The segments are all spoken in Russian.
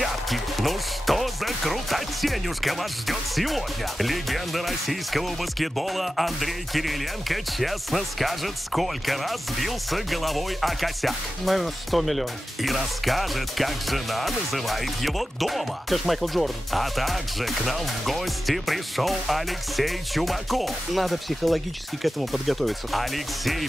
десятки. Ну что за крутотенюшка вас ждет сегодня? Легенда российского баскетбола Андрей Кириленко честно скажет, сколько раз бился головой о косяк. Наверное, 100 миллионов. И расскажет, как жена называет его дома. Конечно, Майкл Джордан. А также к нам в гости пришел Алексей Чумаков. Надо психологически к этому подготовиться. Алексей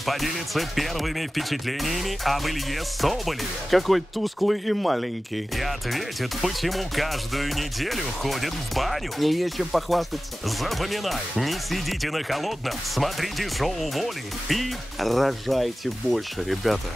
поделится первыми впечатлениями об Илье Соболеве. Какой тусклый и маленький. И ответит, почему каждую неделю ходит в баню. Не есть чем похвастаться. Запоминай, не сидите на холодном, смотрите шоу «Воли» и Рожайте больше, ребята.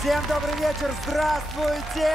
Всем добрый вечер, здравствуйте!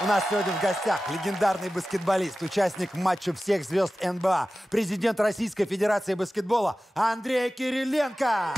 У нас сегодня в гостях легендарный баскетболист, участник матча всех звезд НБА, президент Российской Федерации баскетбола Андрей Кириленко.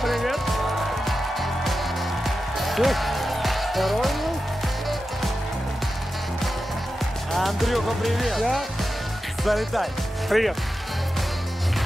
Привет. Всех здоровья. Андрюха, привет! Я. Залетай! Привет.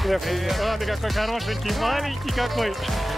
Привет. привет. Ты какой хорошенький, маленький какой.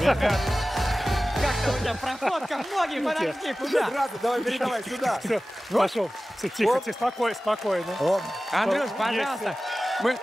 Как-то у тебя проходка, ноги, подожди, куда? Сразу, давай передавай сюда. Все, пошел. Всё, Тихо, тихо, спокойно, спокойно. Андрюш, пожалуйста. Мы...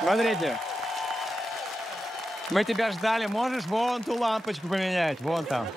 Смотрите. Мы тебя ждали. Можешь вон ту лампочку поменять? Вон там.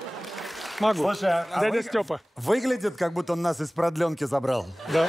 Могу. Слушай, а Дядя вы- Степа. Выглядит, как будто он нас из продленки забрал. Да.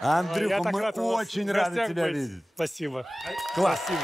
Андрюха, мы рад очень рады тебя быть. видеть. Спасибо. Класс. Спасибо.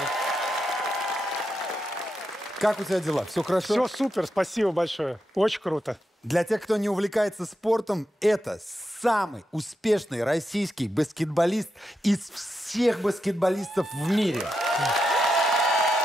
Как у тебя дела? Все хорошо? Все супер, спасибо большое. Очень круто. Для тех, кто не увлекается спортом, это самый успешный российский баскетболист из всех баскетболистов в мире.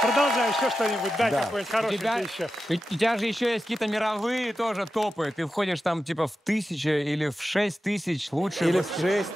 Продолжай еще что-нибудь. Дай Да. какой-нибудь У хороший тебя, еще. у у тебя же еще есть какие-то мировые тоже топы. Ты входишь там типа в тысячу или в шесть тысяч лучших... Или в шесть.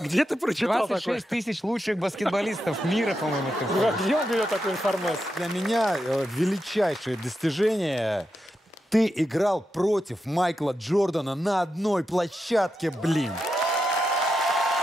Где ты прочитал такое? 26 тысяч лучших баскетболистов мира, по-моему, ты Ну. Где он берет такую информацию? Для меня э, величайшее достижение. Ты играл против Майкла Джордана на одной площадке, блин.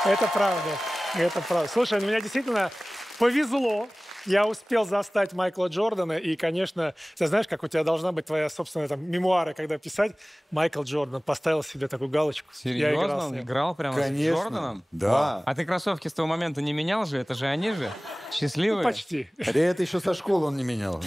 Это правда. Это правда. Слушай, ну, меня действительно повезло. Я успел застать Майкла Джордана, и, конечно, ты знаешь, как у тебя должна быть твоя собственная там мемуары, когда писать. Майкл Джордан поставил себе такую галочку. Я играл Серьезно? с Он ним. играл прямо с Конечно. Джорданом? Да. А ты кроссовки с того момента не менял же? Это же они же? Счастливые? Почти. Да это еще со школы он не менял.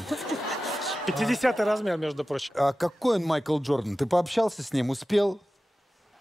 50 размер, между прочим. А какой он Майкл Джордан? Ты пообщался с ним, успел?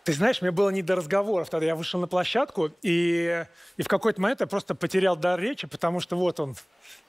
Ты знаешь, мне было не до разговоров. Тогда я вышел на площадку, и, и в какой-то момент я просто потерял дар речи, потому что вот он.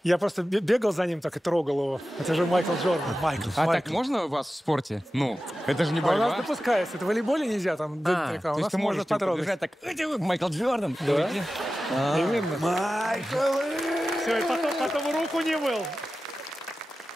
Я просто бе- бегал за ним так и трогал его. Это же Майкл Джордан. Майкл, А Майкл. так можно у вас в спорте? Ну, это же не А у нас борьба. допускается. Это в волейболе нельзя там. А, то у есть нас ты можешь типа, потрогать. так, «Иди вы, Майкл Джордан. Да. Уйди. Именно. Майкл! Все, и потом, потом руку не мыл.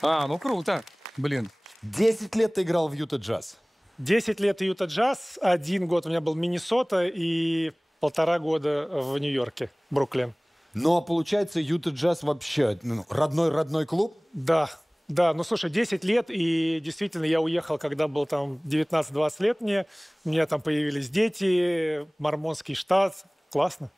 А, ну круто. Блин. Десять лет ты играл в Юта Джаз. 10 лет Юта Джаз, один год у меня был Миннесота и полтора года в Нью-Йорке, Бруклин. Но получается, Юта Джаз вообще ну, родной-родной клуб? Да, да, ну слушай, 10 лет, и действительно я уехал, когда был там 19-20 лет мне. У меня там появились дети, мормонский штат. Классно.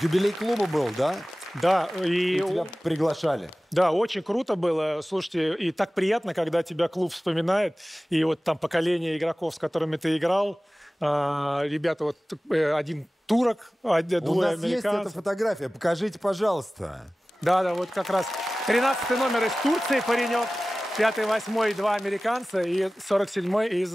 Юбилей клуба был, да? Да, и, И тебя приглашали. да, очень круто было. Слушайте, и так приятно, когда тебя клуб вспоминает, и вот там поколение игроков, с которыми ты играл, а, ребята, вот э, один турок, У двое нас есть эта фотография. Покажите, пожалуйста. Да, да, вот как раз 13 номер из Турции паренек, 5 8 два американца и 47 из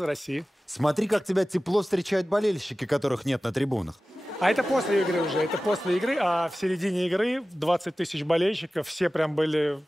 России. Смотри, как тебя тепло встречают болельщики, которых нет на трибунах. А это после игры уже, это после игры, а в середине игры 20 тысяч болельщиков, все прям были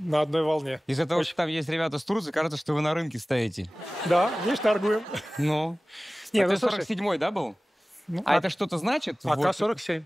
на одной волне. Из-за того, что там есть ребята с Турции, кажется, что вы на рынке стоите. Да, видишь, торгуем. Ну. Не, а ну ты слушай, 47-й, да, был? ну, А а- это что-то значит? Вот. АК-47.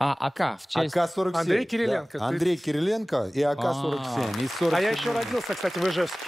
А, АК, в честь... АК-47. Андрей Кириленко. Да. Ты- Андрей Кириленко и АК-47. И 47. А я еще родился, кстати, в Ижевске.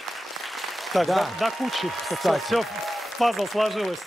Так, Да. до, до кучи. Кстати. Все, пазл сложилось.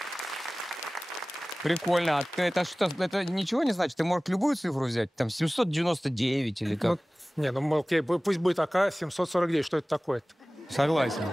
Прикольно. А это что? Это ничего не значит? Ты можешь любую цифру взять? Там 799 или как? Ну, не, ну окей, пу- пусть будет АК-749. Что это такое? Согласен.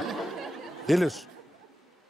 Илюш,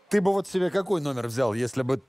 ты бы вот себе какой номер взял, если бы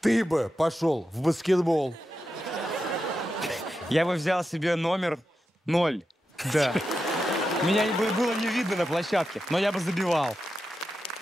ты бы пошел в баскетбол? Я бы взял себе номер ноль. Да. Меня было не видно на площадке, но я бы забивал.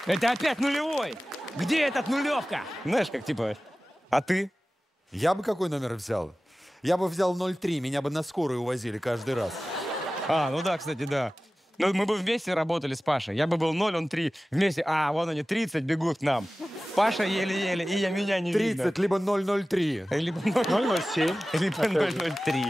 Это опять нулевой! Где этот нулевка? Знаешь, как типа... А ты? Я бы какой номер взял? Я бы взял 0,3, меня бы на скорую увозили каждый раз. А, ну да, кстати, да. Ну, мы бы вместе работали с Пашей. Я бы был 0, он 3. Вместе, а, вон они, 30 бегут к нам. Паша еле-еле, и я меня не 30, либо 0,03. видно. Либо 0, 007. либо Опять же. 003.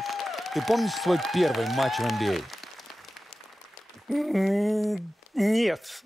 Ты помнишь свой первый матч в NBA? М, Нет.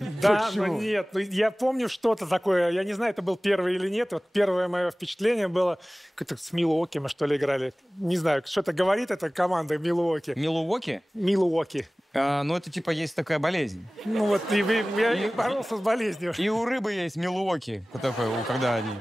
Да, но нет. Ну, Я помню что-то такое. Я не знаю, это был первый или нет. Вот первое мое впечатление было, как-то с Милуоки мы что ли играли. Не знаю, что-то говорит эта команда Милуоки. Милуоки? Милуоки. А, ну, это типа есть такая болезнь. Ну вот, и вы- я и боролся с болезнью. И у рыбы есть Милуоки, такой, когда они...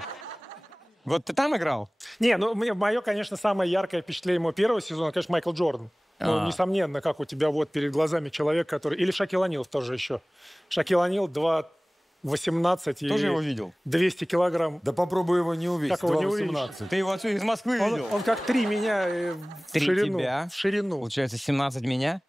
Вот ты там играл? Не, ну мое, конечно, самое яркое впечатление моего первого сезона, конечно, Майкл Джордан. Ну, А. несомненно, как у тебя вот перед глазами человек, который... Или Шакил Анил тоже еще. Шакил Анил 2,18 и Тоже его видел? 200 килограмм. Да попробуй его не увидеть. Как его не 2,18. Ты его отсюда из Москвы Он, видел? он как три меня э, в Три ширину. тебя. В ширину. Получается, 17 меня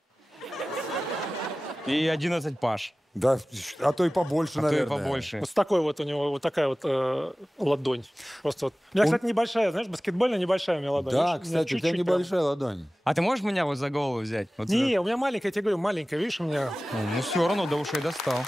и 11 Паш. Да, а то и побольше, А то и наверное. побольше. Вот с такой вот у него вот такая вот э, ладонь. Просто вот. У меня, кстати, небольшая, знаешь, баскетбольная небольшая у меня ладонь. Да, Видишь, у меня кстати, у тебя чуть-чуть прям. небольшая ладонь. А ты можешь меня вот за голову взять? Вот Не, у меня маленькая, я тебе говорю, маленькая, видишь, у меня... Ну, все равно до ушей достал.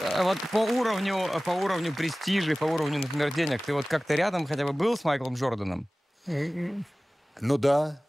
А Вот по уровню, по уровню престижа и по уровню, например, денег, ты вот как-то рядом хотя бы был с Майклом Джорданом? Ну да,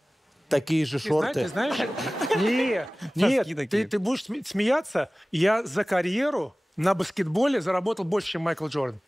такие же Ты знаешь, шорты. ты знаешь? Не, нет, ты, ты будешь сме- смеяться. Я за карьеру на баскетболе заработал больше, чем Майкл Джордан.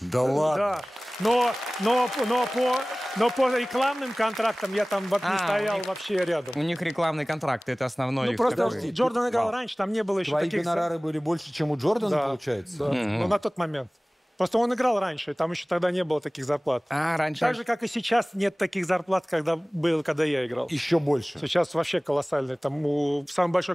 Да ладно. Да. Но, но, но, по, но по рекламным контрактам я там вот не А, у стоял них- вообще рядом. У них рекламный контракт, это основной Ну просто такой. Джордан играл Вау. раньше, там не было еще Твои таких... гонорары были больше, чем у Джордана, Да, получается? да. Ну, на тот момент. Просто он играл раньше, там еще тогда не было таких зарплат. А, раньше... Так же, как и сейчас нет таких зарплат, когда был, когда я играл. Еще больше. Сейчас вообще колоссальный. Там у, самый большой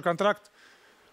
контракт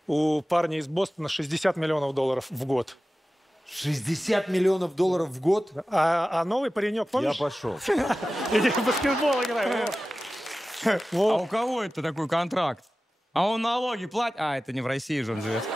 у парня из Бостона 60 миллионов долларов в год. 60 миллионов долларов в год? А, а новый паренек, Я помнишь? пошел. Иди в баскетбол играй. А у кого это такой контракт? А он налоги платит? А, это не в России же он живет.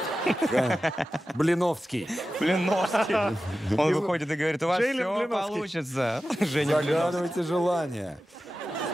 Блиновский. Блиновский. Он выходит и говорит, у вас все Блиновский. получится. Женя. Загадывайте желание.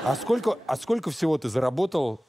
А сколько, а сколько всего ты заработал?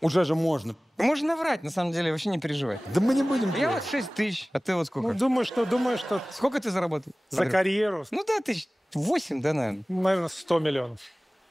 Уже же можно. Можно наврать, на самом деле, вообще не переживай. Да мы не будем. Я вот 6 тысяч, а ты вот Ну, сколько? думаю, что, думаю, что Сколько ты заработал? за карьеру, Ну да, тысяч 8, да, наверное. наверное, 100 миллионов.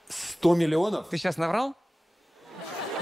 100 миллионов? Ты сейчас наврал?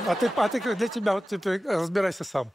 А ты, а ты для тебя, вот ты разбирайся сам.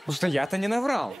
Потому что я-то не наврал.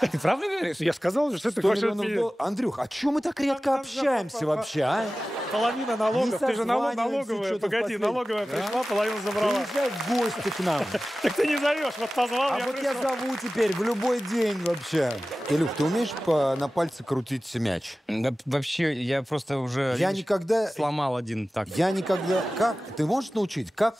Ты правда говоришь? Я сказал же, что ты 100 хочешь... долларов. Андрюх, а чем мы так редко общаемся вообще, а? Половина налогов. Ты же нало- созваниваемся налоговая. Погоди, налоговая пришла, половину забрала. Приезжай в гости к нам. Так ты не зовешь, вот позвал, А я вот я пришел. зову теперь в любой день вообще. Илюх, ты умеешь по- на пальце крутить мяч? Да, вообще, я просто уже Я видишь, никогда... сломал один так. Я никогда... Как? Ты можешь научить? Как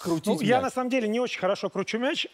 крутить Ну, я на мяч? самом деле не очень хорошо кручу мяч.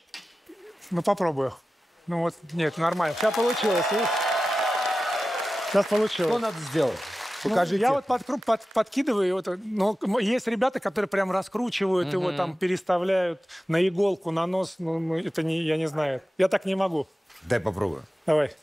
Ну, попробую. Ну вот, нет, нормально. Сейчас получилось. Сейчас Что получилось. надо сделать? Ну, Покажите. я вот подкру- под- подкидываю. Вот, ну, м- есть ребята, которые прям раскручивают его, там переставляют на иголку, на нос. Ну, ну, это не, я не знаю. Я так не могу. Дай попробую. Давай.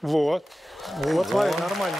Вот. Вот, смотри, нормально.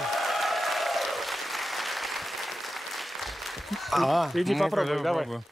А, Иди Ну-ка, попробуй, давай. попробую.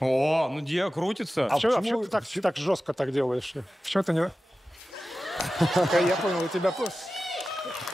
О, ну где крутится? А почему, а почему- почему ты так, так жестко так делаешь? Почему ты не... Я понял, у тебя...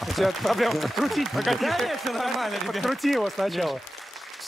У тебя проблема подкрутить. Погоди, все нормально, ребят. подкрути его сначала.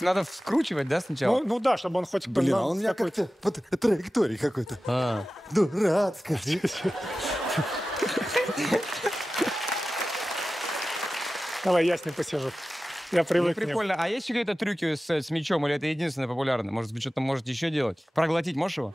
Надо вскручивать, да, сначала? Ну, ну да, чтобы он хоть... блин, ну, а он у меня как-то по траектории какой-то. Дурак, скажи. Давай, я с ним посижу. Я Ну, привык ним. прикольно. А есть какие-то трюки с, с мячом, или это единственное популярное? Может быть, что-то можете еще делать? Проглотить можешь его?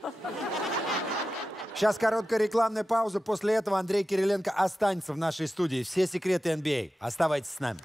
Сейчас короткая рекламная пауза. После этого Андрей Кириленко останется в нашей студии. Все секреты NBA. Оставайтесь с нами.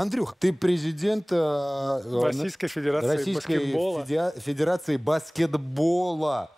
Андрюх, ты президент э, э, Российской Федерации Российской баскетбола. Федерации баскетбола.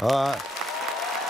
А,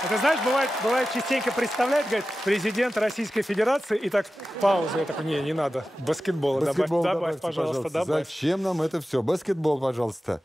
Это знаешь, бывает, бывает частенько представляет, говорит, президент Российской Федерации, и так пауза. Я такой, не, не надо. Баскетбола Баскетбол добавь, добавь, добавьте, пожалуйста, добавь. Зачем нам это все? Баскетбол, пожалуйста.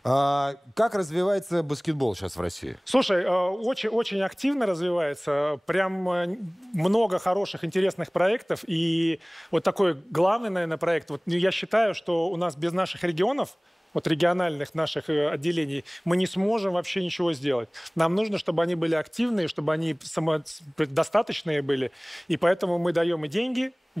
А, как развивается баскетбол сейчас в России? Слушай, э, очень, очень активно развивается. Прям э, много хороших, интересных проектов. И вот такой главный, наверное, проект. Вот я считаю, что у нас без наших регионов вот региональных наших э, отделений, мы не сможем вообще ничего сделать. Нам нужно, чтобы они были активные, чтобы они самодостаточные были. И поэтому мы даем и деньги в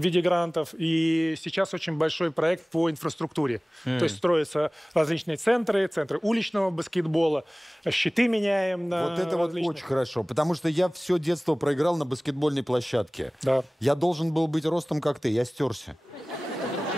виде грантов, и сейчас очень большой проект по инфраструктуре. То есть строятся различные центры, центры уличного баскетбола, щиты меняем на вот это вот различных- очень хорошо, потому что я все детство проиграл на баскетбольной площадке. Да. Я должен был быть ростом, как ты, я стерся.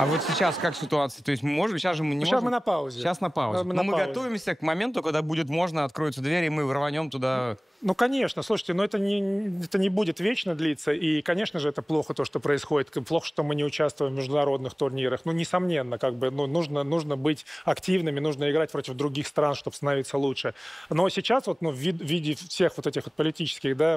А вот сейчас как ситуация? То есть мы можем, сейчас же мы не Сейчас можем... мы на паузе. Сейчас на паузе. Мы Но на мы паузе. готовимся к моменту, когда будет можно, откроются двери, и мы рванем туда. Ну, конечно, слушайте, но это не, это не будет вечно длиться, и, конечно же, это плохо, то, что происходит, плохо, что мы не участвуем в международных турнирах, ну, несомненно, как бы, ну, нужно, нужно быть активными, нужно играть против других стран, чтобы становиться лучше. Но сейчас вот, ну, в вид- в виде всех вот этих вот политических, да,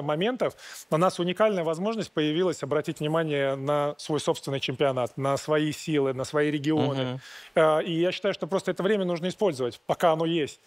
моментов, у нас уникальная возможность появилась обратить внимание на свой собственный чемпионат, на свои силы, на свои регионы. Э, И я считаю, что просто это время нужно использовать, пока оно есть.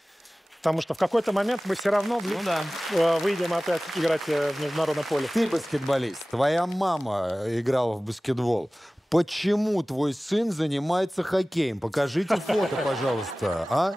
Потому что в какой-то момент мы все равно Ну да. э, выйдем опять играть э, в международное поле. Ты баскетболист, твоя мама играла в баскетбол. Почему твой сын занимается хоккеем? Покажите фото, пожалуйста, а?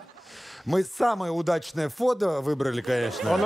Мы самое удачное фото выбрали, конечно. Он,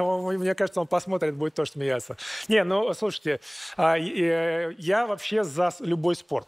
он, мне кажется, он посмотрит, будет тоже смеяться. Не, ну, слушайте, а, э, я вообще за любой спорт.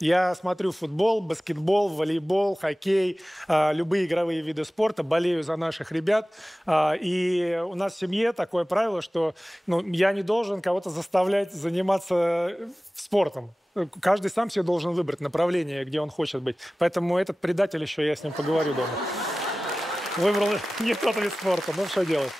Я смотрю футбол, баскетбол, волейбол, хоккей, а, любые игровые виды спорта, болею за наших ребят. А, И у нас в семье такое правило, что ну, я не должен кого-то заставлять заниматься спортом. Каждый сам себе должен выбрать направление, где он хочет быть. Поэтому этот предатель еще, я с ним поговорю дома. Выбрал не тот вид спорта, ну что делать?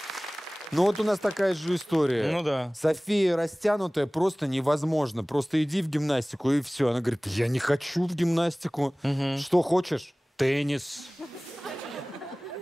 Ну вот у нас такая же история. Ну да. София растянутая просто невозможно. Просто иди в гимнастику и все. Она говорит, я не хочу в гимнастику. Что хочешь? Теннис.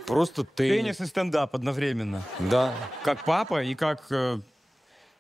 Просто теннис. Теннис и стендап одновременно. Да. Как папа и как... э,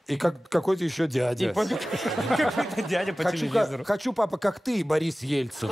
И как какой-то еще и дядя. по- какой-то дядя по Хочу, телевизору. как- хочу, папа, как ты и Борис Ельцин.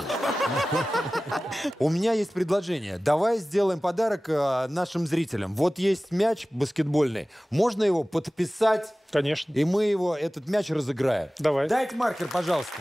У меня есть предложение. Давай сделаем подарок э, нашим зрителям. Вот есть мяч баскетбольный. Можно его подписать, Конечно. и мы его, этот мяч разыграем. Давай. Дайте маркер, пожалуйста.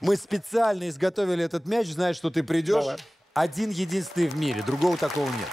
Мы специально изготовили этот мяч, зная, что ты придешь. Давай. Один единственный в мире. Другого такого нет.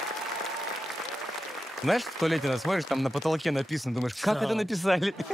Знаешь, в туалете на- смотришь, там на потолке написано, думаешь, как это написали?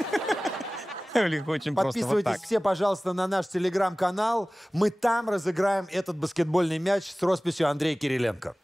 Очень вот Подписывайтесь так. все, пожалуйста, на наш телеграм-канал. Мы там разыграем этот баскетбольный мяч с росписью Андрей Кириленко.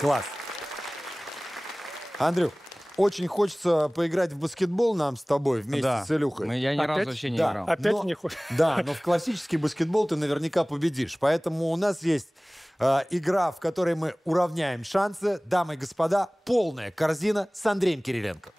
Класс. Андрюх, очень хочется поиграть в баскетбол нам с тобой вместе Да. с Илюхой. Ну, Я ни Опять? разу вообще не Да. играл. Опять Но- не хочешь? Да, но в классический баскетбол ты наверняка победишь. Поэтому у нас есть э, игра, в которой мы уравняем шансы. Дамы и господа, полная корзина с Андреем Кириленко.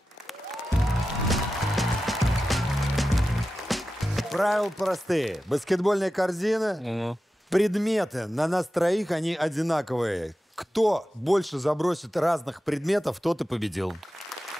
Правила простые. Баскетбольная корзина, Ну, предметы на нас троих, они одинаковые. Кто больше забросит разных предметов, тот и победил.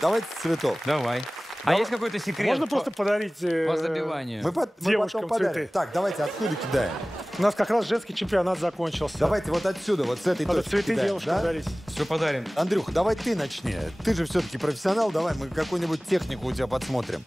Давайте цветов. Давай. А есть какой-то секрет Можно по- просто подарить... э, по забиванию? Мы, под- мы Девушкам потом подарим. цветы. Так, давайте откуда кидаем? У нас как раз женский чемпионат закончился. Давайте вот отсюда, вот с этой Надо точки цветы кидаем, девушкам да? дарить. Все подарим. Андрюх, давай ты начни. Ты же все-таки профессионал, давай мы какую-нибудь технику у тебя подсмотрим.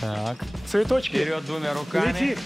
Так. Цветочки. Вперед двумя руками. Лети.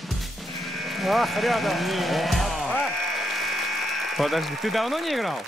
Ах, рядом. Подожди, ты давно не играл?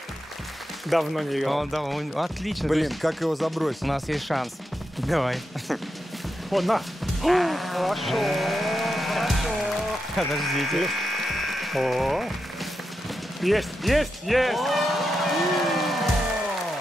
Давно не играл. Он давно. Отлично. Блин, как его забросить? У нас есть шанс. Давай. О, на. Хорошо. Подождите. О. Есть, есть, есть.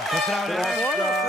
Ты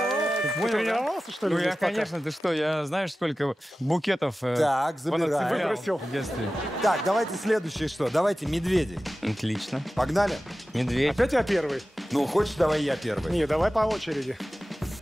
Понял, да? тренировался, что ли? Ну я, пока? конечно, ты что, я знаешь, сколько букетов э, Так, забираем. Выбросил. в детстве. Так, давайте следующее что? Давайте медведей. Отлично. Погнали? Медведь. Опять я первый? Ну, хочешь, давай я первый. Не, давай по очереди.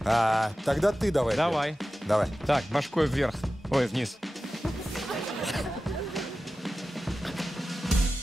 А, тогда ты давай. Давай. первый. Давай. Так, башкой вверх. Ой, вниз.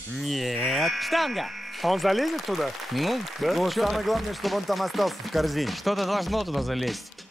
Нет. Штанга! А он залезет туда? Ну, Ну, самое главное, чтобы он там остался в корзине. что-то должно туда залезть.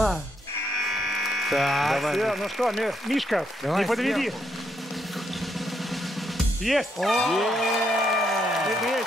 А, Так, Все, ну что, Ми- Мишка, Давай не подведи. Есть! Медведь!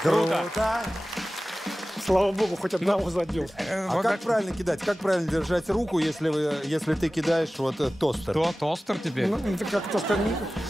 круто. Слава богу, хоть одного забил. э, А вот как правильно кидать? Как правильно держать руку, если, вы, если ты кидаешь вот э, тостер? Что, тостер теперь? Ну, это как-то ста-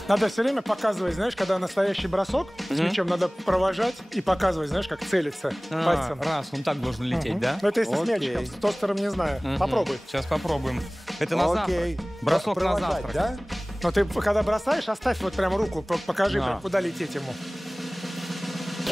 надо все время показывать, знаешь, когда настоящий бросок с мячом надо провожать и показывать, знаешь, как целиться А, пальцем. раз, он так должен лететь, да? Ну, это если с мячиком, с тостером не знаю. Попробуй. Сейчас попробуем. Это на завтрак. Бросок на завтрак. да? Но ты когда бросаешь, оставь вот прям руку, покажи, Да. прям, куда лететь ему.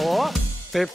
О, ты...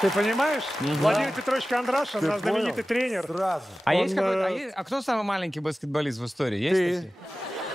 Ты понимаешь? Владимир Петрович Кондрашин, Ты наш понял? знаменитый тренер. Сразу. А, Он, есть какой-то, а, э, есть- а кто самый маленький баскетболист в истории? Есть Ты. такие?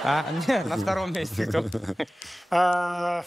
А, нет, на втором месте кто? А,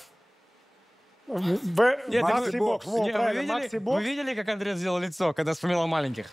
Б- Нет, Макси вы- Бокс. Во, Не, вы, видели, Макси вы Бокс. видели, как Андрей сделал лицо, когда вспоминал маленьких?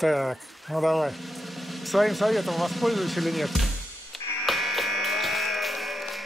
Так, ну давай. Своим советом воспользуюсь или нет?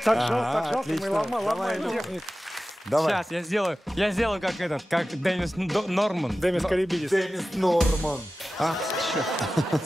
Так жалко, так жалко, мы ломаем ну. технику. Давай. Сейчас, я сделаю, я сделаю как этот, как Деннис Норман. Демис Карибидис. Деннис Норман.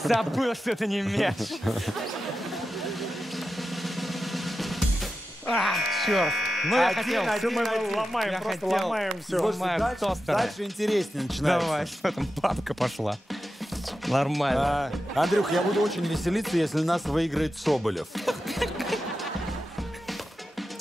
Забыл, что это не мяч. А, черт. Ну, я Один, хотел. Все мы один. ломаем, Я просто хотел. ломаем все. Слушай, Ломаем дальше, тостеры. дальше интереснее начинается. Давай, что там, бабка пошла. Нормально. А, Андрюх, я буду очень веселиться, если нас выиграет Соболев.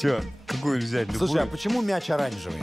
Че, какую взять? Слушай, а почему мяч оранжевый?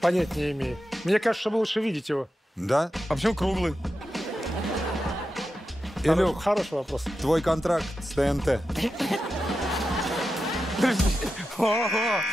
Понять не имею. Мне кажется, чтобы лучше видеть его. Да? А почему круглый? Илюх, Хороший вопрос. твой контракт с ТНТ.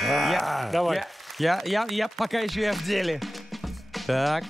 Я, Давай. я, я, я, пока еще я в деле. Так.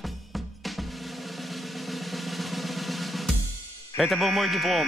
Это был мой диплом.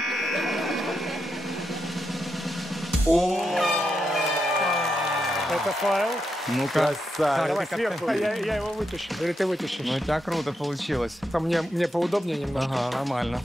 Это файл. Ну-ка. Красавец. Давай сверху, я, я его вытащу. Или ты вытащишь. Ну так круто получилось. Там мне, мне поудобнее немножко. Ага, нормально.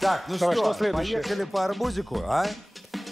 Так, ну Давай, что, что следующее? поехали по арбузику, а?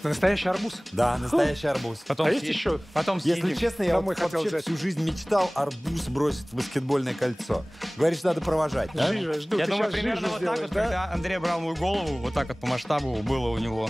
Настоящий арбуз. Да, настоящий арбуз. Потом А есть еще? Потом Если честно, я Домой вот хотел вообще взять. всю жизнь мечтал арбуз бросить в баскетбольное кольцо. Говоришь, надо провожать, да? Жижа, жду. Я ты думаю, примерно вот так вот, да? когда Андрей брал мою голову, вот так вот по масштабу было у него.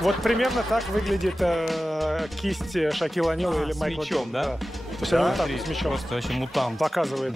Вот примерно так выглядит э, кисть э, Шакила О'Нила или с Майкла мячом, Джордана, да? То есть так вот с мячом Просто вообще мутант. показывает.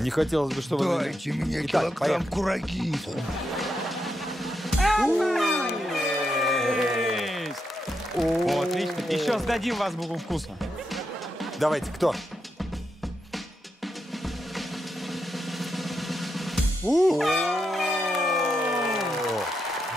Не хотелось бы, чтобы... Дайте мне Итак, поехали. кураги. О, отлично. Еще сдадим в азбуку вкуса. Давайте, кто?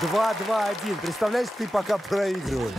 Два, два, один. Представляешь, ты пока проигрываешь.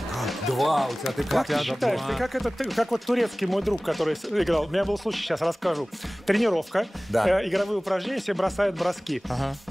Два, у тебя ты Как как? ты считаешь, ты как, это, ты- как вот турецкий мой друг, который с- играл, у меня был случай, сейчас расскажу. Тренировка, Да. э, игровые упражнения, все бросают броски.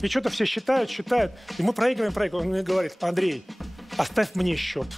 И что-то все считают, считают, и мы проигрываем, проигрываем. Он мне говорит, Андрей, оставь мне счет.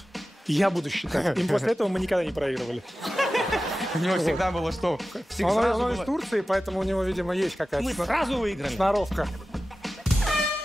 Я буду считать. И после этого мы никогда не проигрывали. У него всегда было что? Всегда Он, он из Турции, поэтому у него, видимо, есть какая-то Мы сразу выиграли. сноровка.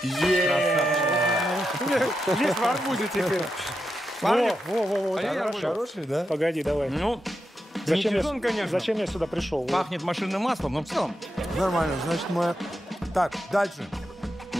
Есть в арбузе теперь. Во, во, во, а. Хороший, да? Погоди, давай. Ну, Зачем я, сезон, конечно. зачем я сюда пришел? Пахнет машинным маслом, но в целом. Нормально, значит мы... Так, дальше.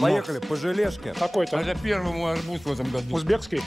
Поехали, по желешке. Какой-то Это первый мой арбуз в этом году. узбекский.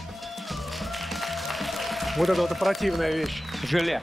Вот это вот противная вещь. Желе.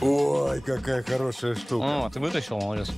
Ой, какая хорошая штука. О, ты вытащил, молодец.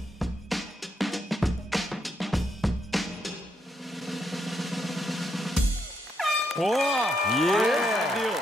О! Забил.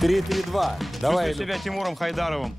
Три-три-два. Давай, Чувствую себя Тимуром Хайдаровым.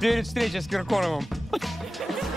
Перед встречей с Киркоровым.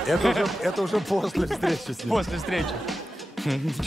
это уже, это уже после встречи с ним. После встречи.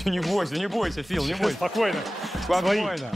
Не бойся, не бойся, Фил, не бойся. Спокойно. Спокойно.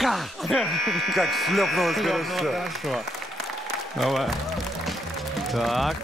Как шлепнулось Ну, хорошо. хорошо. Давай. Так.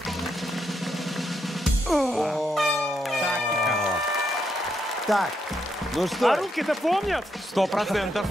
Тактика. Так, ну А что, руки-то помнят? Сто процентов.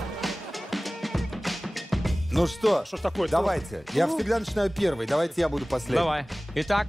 ну что, Что такое? давайте. Я всегда начинаю первый, давайте я буду последний. Давай. Итак,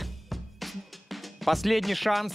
последний шанс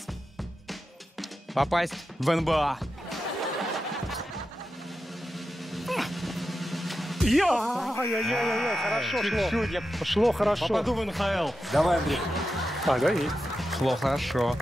попасть в НБА. Я! Хорошо шло. Чуть-чуть я Шло хорошо. попаду в НХЛ. Давай, Андрей. А, да, есть. Шло хорошо.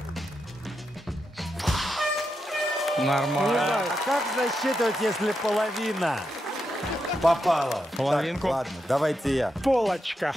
Не Нормально. знаю. А как засчитывать, если половина попала? Половинку. Так, ладно, давайте я. Полочка.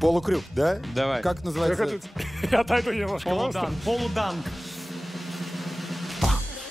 Полукрюк, да? Давай. Как Как называется? это- Я отойду немножко. Полудан, полуданк.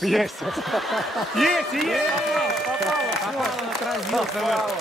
Есть. Есть, есть. Попало, попало.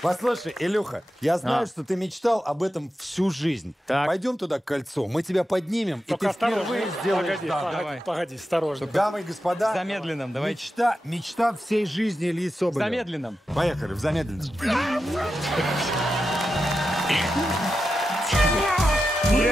Послушай, Илюха, я знаю, что ты мечтал об этом всю жизнь. Так. Пойдем туда к кольцу, мы тебя поднимем, Только и ты осторожно. впервые сделаешь Погоди, данк. погоди, Давай. погоди, осторожно. Дамы и господа, Замедленном, давайте. мечта, мечта всей жизни Ильи Соболева. Замедленном. Поехали, в замедленном.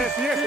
Есть, есть.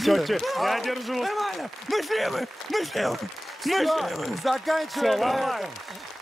Все, я держу. Нормально. Мы живы. Мы живы. Заканчиваем на ломаем. этом.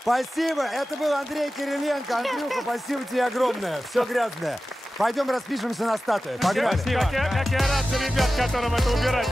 Спасибо, это был Андрей Кириленко. Андрюха, спасибо тебе огромное. Все грязное. Пойдем распишемся на статуе. Погнали. Как я, как я рад за ребят, которым это убирать.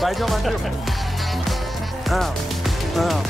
Пойдем, Андрюха. А, а.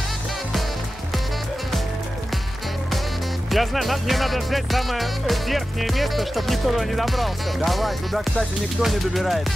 Я знаю, надо- мне надо взять самое э, верхнее место, чтобы никто туда не добрался. Давай, туда, кстати, никто не добирается.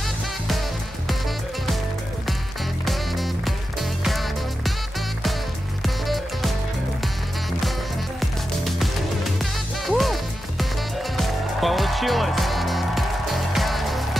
Получилось.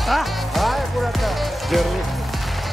Ай, аккуратно.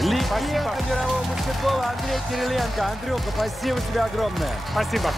Легенда мирового баскетбола Андрей Кириленко. Андрюха, спасибо тебе огромное. Спасибо.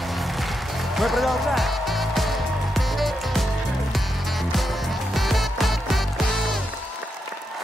Мы продолжаем.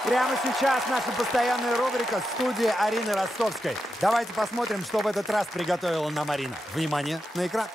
Прямо сейчас наша постоянная рубрика студии Арины Ростовской. Давайте посмотрим, что в этот раз приготовила нам Арина. Внимание на экран.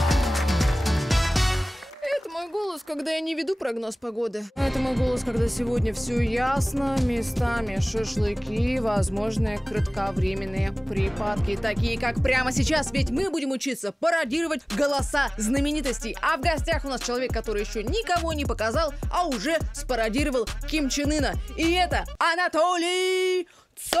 Когда я не веду прогноз погоды. Это мой голос, когда сегодня все ясно, местами шашлыки, возможные кратковременные припадки, такие как прямо сейчас, ведь мы будем учиться пародировать голоса знаменитостей. А в гостях у нас человек, который еще никого не показал, а уже спародировал Ким Чен Ына. И это Анатолий Цой!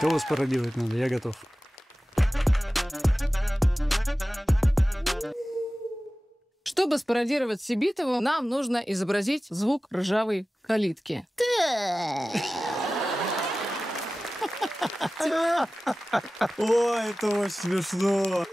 Кого спародировать надо? Я готов. Чтобы спародировать Сибитову, нам нужно изобразить звук ржавой калитки. Ой, это очень смешно.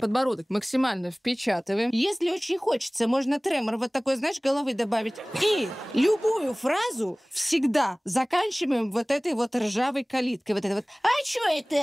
Подбородок максимально впечатываем. Если очень хочется, можно тремор вот такой, знаешь, головы добавить. И любую фразу всегда заканчиваем вот этой вот ржавой калиткой. Вот это вот. А что это?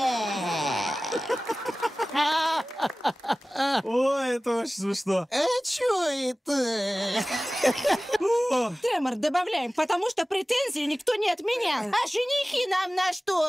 Ой, это очень смешно. А что это? Тремор добавляем, потому что претензии никто не отменял. А женихи нам на что?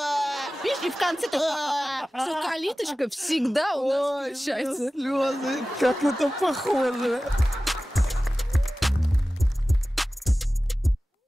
Видишь, и в конце то... Что калиточка всегда у нас включается. Слезы, как это похоже.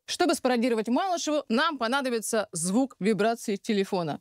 Чтобы спародировать Малышеву, нам понадобится звук вибрации телефона.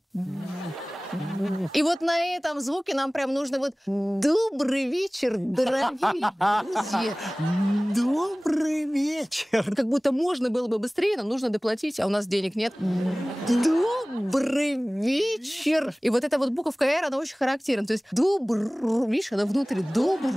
И вот на этом звуке нам прям нужно вот «Добрый вечер, дорогие друзья». Добрый вечер. Как будто можно было бы быстрее, нам нужно доплатить, а у нас денег нет. Добрый вечер. И вот эта вот буковка «Р», она очень характерна. То есть «добр», видишь, она внутри «добр»,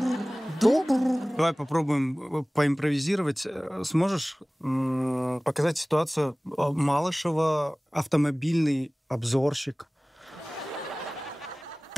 «добр». Давай попробуем э, поимпровизировать. Э, Сможешь показать ситуацию э, Малышева, автомобильный обзорщик?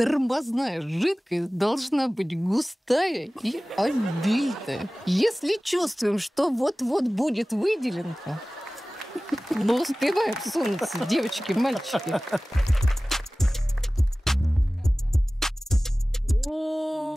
Тормозная жидкость должна быть густая и обильная. Если чувствуем, что вот-вот будет выделенка, но успеваем сунуться, девочки, мальчики.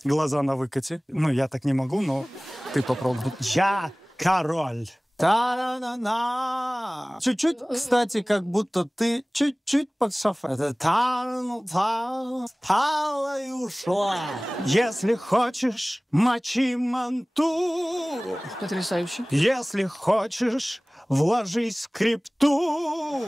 Глаза на выкате. Ну, я так не могу, но ты попробуй. Я король. Та-на-на. Чуть-чуть, кстати, как будто ты чуть-чуть под шофе. Это та-на-та, стала и ушла. Если хочешь, мочи манту. Потрясающе. Если хочешь, вложись в скрипту.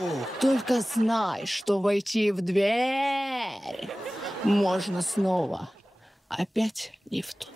Только знай, что войти в дверь можно снова. Опять не в ту.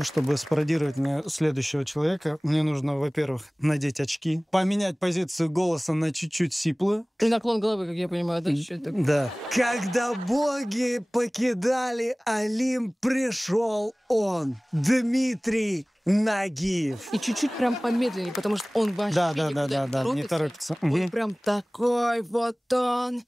Чтобы спародировать мне следующего человека, мне нужно, во-первых, надеть очки, поменять позицию голоса на чуть-чуть сиплую. И наклон головы, как я понимаю, да? Да. Когда боги покидали Олимп, пришел он, Дмитрий Нагиев. И чуть-чуть прям помедленнее, потому что он вообще Да, да, да, да, да, не торопится. Он Мгм. прям такой вот он.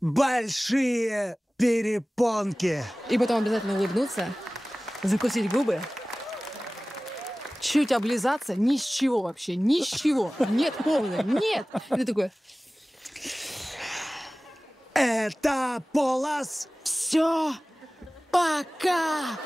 Большие перепонки. И потом обязательно улыбнуться, закусить губы, чуть облизаться, ни с чего вообще, ни с чего. Нет повода, нет. И ты такой, Это Полос. все, пока.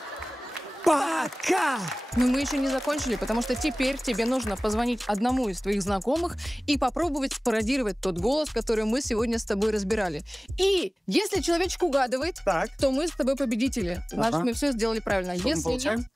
Пока. Но мы еще не закончили, потому что теперь тебе нужно позвонить одному из твоих знакомых и попробовать спародировать тот голос, который мы сегодня с тобой разбирали. И если человечек угадывает, Так. то мы с тобой победители. Значит, Ага. мы все сделали правильно. Что мы если получаем? нет,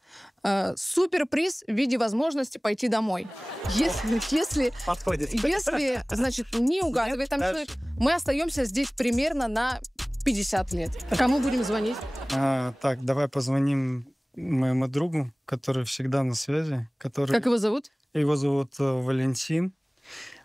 э, суперприз в виде возможности пойти домой. Если, если, Подходит. если, значит, не угадывает там дальше. человек, мы остаемся здесь примерно на 50 лет. Кому будем звонить? А, так, давай позвоним моему другу, который всегда на связи, который... Как его зовут? Его зовут э, Валентин.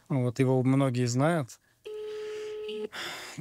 Вот, его многие знают.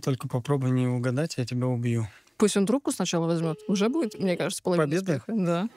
Только попробуй не угадать, я тебя убью. Пусть он трубку сначала возьмет. Уже будет, мне кажется, половина Победа? успеха. Да.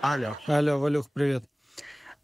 Алло. Алло, Валюх, привет.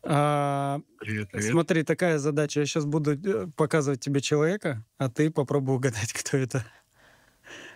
А, Привет, смотри, такая задача. Я сейчас буду э, показывать тебе человека, а ты попробуй угадать, кто это.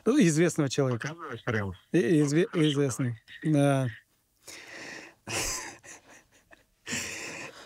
Ну, известного человека. Показываешь прямо? И- изве- известный. Да.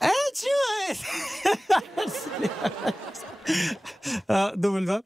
А чё это? А, Дубль два.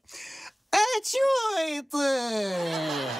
А чё это?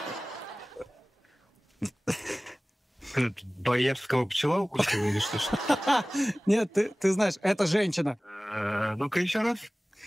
Боярского пчела укусила или что? Нет, ты, ты знаешь, это женщина. Э, Ну-ка еще раз.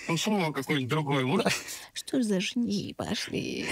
Ну, слово какое-нибудь другое. может? Что за женихи пошли?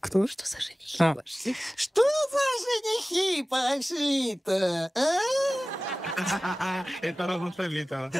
Кто? Что за женихи А. пошли? Что за женихи пошли-то, а? Это разноцветно.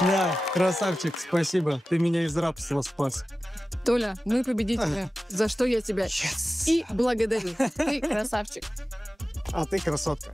Да, красавчик, спасибо. Ты меня из рабства спас. Толя, мы победители, за что я тебя и благодарю. Ты красавчик. А ты красотка.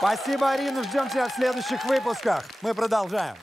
Спасибо, Арина. Ждем тебя в следующих выпусках. Мы продолжаем.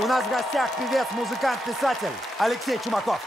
У нас в гостях певец, музыкант, писатель Алексей Чумаков.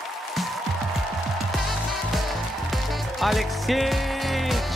Алексей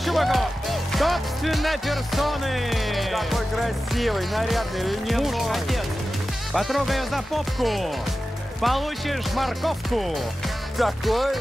Чубаков, собственной персоны. Какой красивый, нарядный, льняной. Муж, отец. Потрогай ее за попку. Получишь морковку. Такой,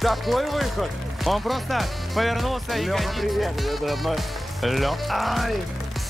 такой выход. Он просто повернулся и Лёха, привет. Это одно- Лё. Ай,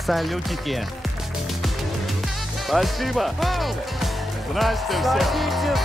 салютики. Спасибо. Оу! Здрасте всем.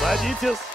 Садитесь.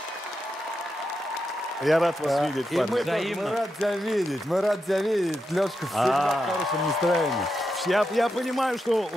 Я рад вас видеть, И мы, парни. мы Взаимно. рады тебя видеть, мы рады тебя видеть. Лешка всегда А. в хорошем настроении. Я, я понимаю, что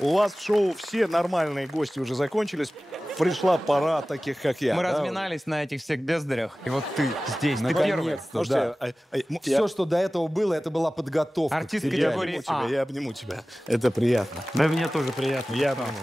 у вас в шоу все нормальные гости уже закончились. Пришла пора таких, как я. Мы да? разминались на этих всех бездарях, и вот ты здесь, ты первый. Слушайте, да. а- а- м- Все, я- что до этого было, это была подготовка. к Артист сериалу. я категории обниму тебя, А. я обниму тебя. Это приятно. Да мне тоже приятно. Я обниму.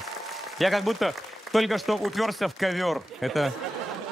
Я как будто только что уперся в ковер. Это,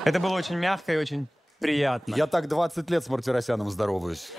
это было очень мягко и очень приятно. Я так 20 лет с Мартиросяном здороваюсь.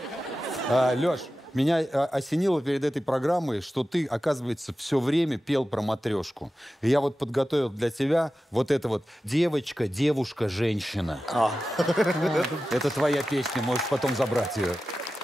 А, Леш, меня а, осенило перед этой программой, что ты, оказывается, все время пел про матрешку. И я вот подготовил для тебя вот это вот «Девочка, девушка, женщина». А. Это твоя песня, можешь потом забрать ее.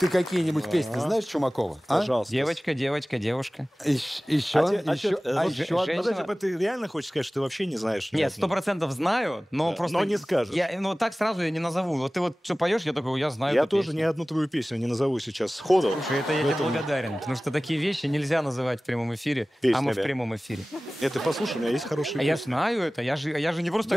Ты какие-нибудь песни знаешь Чумакова? а? Пожалуйста. Девочка, девочка, девушка. Ещ- Еще, А те- а еще, чё, э, а вот еще одна. женщина- Подожди, ты реально хочешь сказать, что ты вообще не знаешь? ни Нет, одной? сто процентов знаю, но Да, просто... но не скажешь. Я, ну, так сразу я не назову. Вот ты вот что поешь, я такой, я знаю Я эту тоже песню. ни одну твою песню не назову сейчас сходу. Слушай, это я тебе благодарен, потому что такие вещи нельзя называть в прямом эфире, а мы в прямом эфире. Нет, ты послушай, у меня есть хорошие А я песни. знаю это, я же, я же не просто Да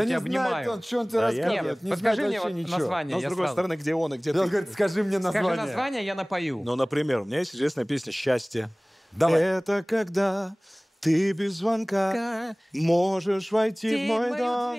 так не тебя знает обнимаю. он, что он тебе Да, я- рассказывает. Нет, не подскажи знает мне вообще вот ничего. название. Но, с другой сразу. стороны, где он и где Да, Он ты? говорит, скажи мне Скажи название. название, я напою. Ну, например, у меня есть известная песня «Счастье». Давай. Это когда ты без звонка можешь войти в мой дом.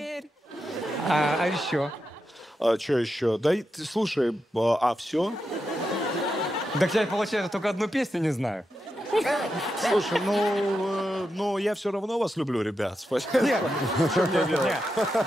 А, а еще? А что еще? Да и ты слушай, а, а все? Так я, получается, только одну песню не знаю. Слушай, ну, э, ну я все равно вас люблю, ребят. Спасибо. Что мне делать?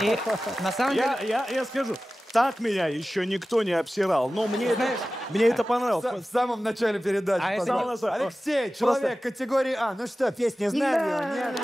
И на самом деле... Я, я, я скажу, так меня еще никто не обсирал. Но мне, это, Знаешь, мне это понравилось. В самом начале передачи. А если Алексей, человек категории А. Ну что, песни его, нет?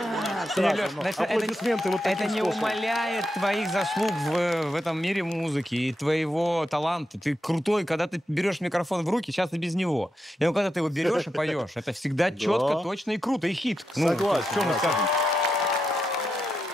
Лёш, ну, значит, это- вот Это не способом. умаляет твоих заслуг в, в этом мире музыки и твоего таланта. Ты крутой, когда ты берешь микрофон в руки, сейчас и без него. И ну, когда ты его берешь и поешь, это всегда четко, точно и круто, и хит. Ну, Согласен, Что мы скажем?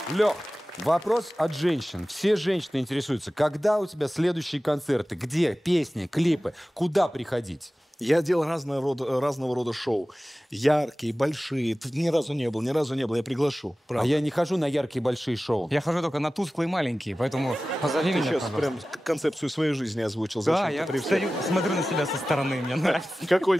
Лех, вопрос от женщин. Все женщины интересуются, когда у тебя следующие концерты, где песни, клипы, куда приходить? Я делал разного рода, разного рода шоу. Яркие, большие. Тут ни разу не был, ни разу не был. Я приглашу. А Правда. я не хожу на яркие большие шоу. Я хожу только на тусклые маленькие, поэтому позови Ты меня, сейчас пожалуйста. прям концепцию своей жизни озвучил. Да, я стою, смотрю на себя со стороны, мне нравится. Какой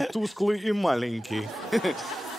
тусклый и маленький.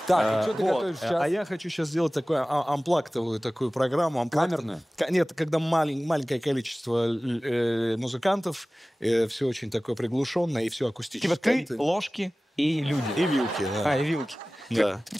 Так, и что ты Вот. готовишь А сейчас? я хочу сейчас сделать такую а- амплактовую такую программу. амплакт- Камерную? Ка- Нет, когда малень- маленькое количество э, музыкантов, все очень такое приглушенное и все акустическое. Типа ты, ложки и люди. И вилки, да. А, и вилки. Да.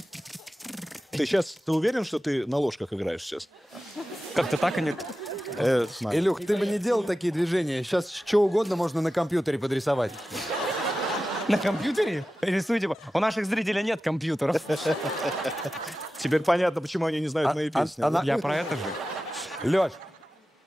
Ты сейчас, ты уверен, что ты на ложках играешь сейчас? Как-то так они... Э, смотри. Илюх, ты бы не делал такие движения. Сейчас что угодно можно на компьютере подрисовать. На компьютере? Рисуйте. У наших зрителей нет компьютеров. Теперь понятно, почему они не знают А- мои а- песни. Я про это же. Леш,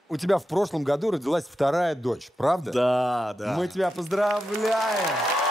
у тебя в прошлом году родилась вторая дочь, правда? Да, да. Мы тебя поздравляем.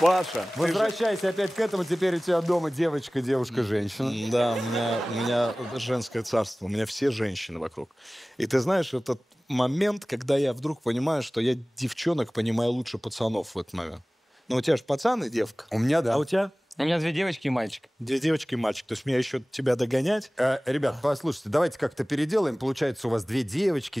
Паша, Возвращайся опять к этому. Теперь у тебя дома девочка, девушка, женщина. Да, у меня, у меня женское царство, у меня все женщины вокруг. И ты знаешь, этот момент, когда я вдруг понимаю, что я девчонок понимаю лучше пацанов в этот момент. Ну, у тебя же пацан и девка. У меня, да. А у тебя У меня две девочки и мальчик. две девочки и мальчик. То есть мне еще тебя догонять. Э, ребят, послушайте, давайте как-то переделаем. Получается, у вас две девочки,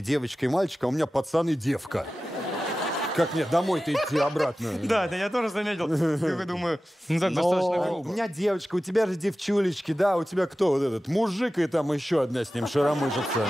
девочка и мальчик, а у меня пацан и девка. Как мне домой-то идти обратно? Да, это я тоже заметил. Я думаю, ну так Но достаточно у грубо. меня девочка, у тебя же девчулечки, да, у тебя кто вот этот? Мужик и там еще одна с ним шаромыжица.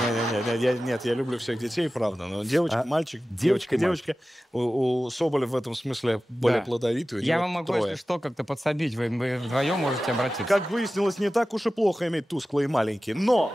Нет, я люблю всех детей, правда. Но девочка, А? мальчик, Девочка девочка. У, у Соболя в этом смысле более плодовитый. у Я вам могу, если что, как-то подсобить. Вы, вдвоем можете обратиться. Как выяснилось, не так уж и плохо иметь тусклые маленькие. Но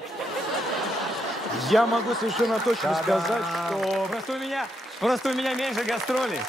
я могу совершенно точно сказать, что... Просто у меня, просто у меня меньше гастролей.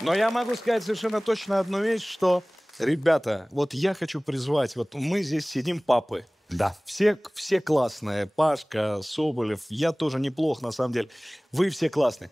Но я могу сказать совершенно точно одну вещь, что, ребята, вот я хочу призвать, вот мы здесь сидим папы. Да. Все, все классные. Пашка, Соболев, я тоже неплох, на самом деле. Вы все классные.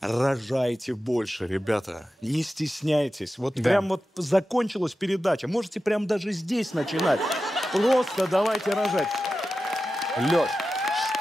Рожайте больше, ребята. Не стесняйтесь. Вот прям вот закончилась передача. Можете прям даже здесь начинать. Просто давайте рожать. Леш,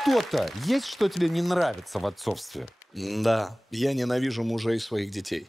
что-то есть, что тебе не нравится в отцовстве? Да, я ненавижу мужей своих детей.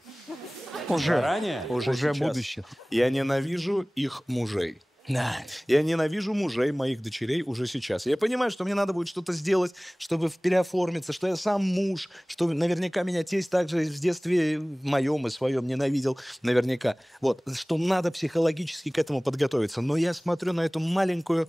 Уже. Ранее? Уже, Уже сейчас. будущих. Я ненавижу их мужей. Да. Я ненавижу мужей моих дочерей уже сейчас. Я понимаю, что мне надо будет что-то сделать, чтобы переоформиться, что я сам муж, что наверняка меня тесть также в детстве моем и своем ненавидел, наверняка. Вот, что надо психологически к этому подготовиться. Но я смотрю на эту маленькую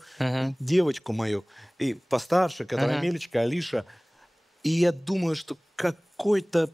девочку мою, и постарше, которая Мелечка, Алиша, и я думаю, что какой-то...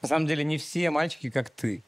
На самом деле не все мальчики, как ты.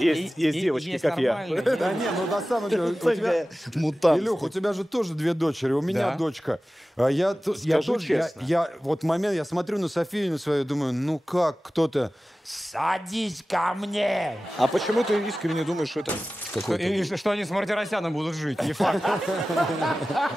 Есть, есть и- девочки, есть как я. Да не, ну на самом деле, у тебя... Мутант. Илюх, у тебя же тоже две дочери, у меня Да. дочка. А я, я Скажи тоже, я, честно. я- вот момент, я смотрю на Софию на свою, думаю, ну как кто-то... Садись ко мне! А почему ты искренне думаешь, что это какой-то... И что, что они с Мартиросяном будут жить, не факт.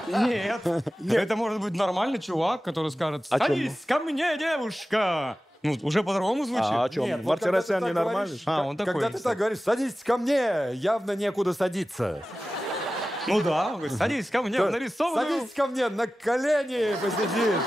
Нет. Это может быть нормальный чувак, который скажет, А садись ко мне, девушка. Ну, уже по-другому звучит. А о чем? Нет, вот Мартиросян ты так ненормальный? говоришь, А, он такой Когда ты так говоришь, садись ко мне, явно некуда садиться. Ну да, он говорит, садись ко мне нарисованную. Садись ко мне, на колени посидишь.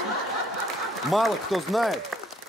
Мало кто знает,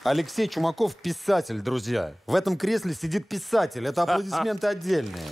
Алексей Чумаков писатель, друзья. В этом кресле сидит писатель. Это аплодисменты отдельные.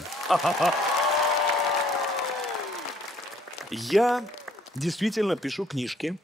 Я действительно пишу книжки.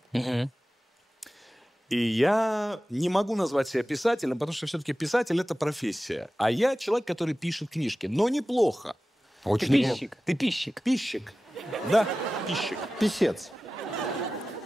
И я не могу назвать себя писателем, потому что все-таки писатель это профессия. А я человек, который пишет книжки, но неплохо. Ты Очень пищик, ты пищик. Пищик. Да, пищик. Писец.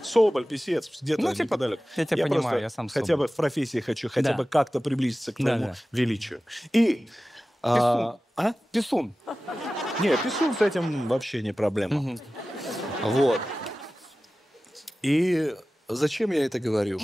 Соболь, писец, где-то Ну, типа, неподалеку. я тебя понимаю, просто я сам хотя Соболь. бы в профессии хочу, хотя Да. бы как-то приблизиться к Да, твоему да. величию. И... а, а? Писун. Не, писун с этим вообще не проблема. Вот. И зачем я это говорю?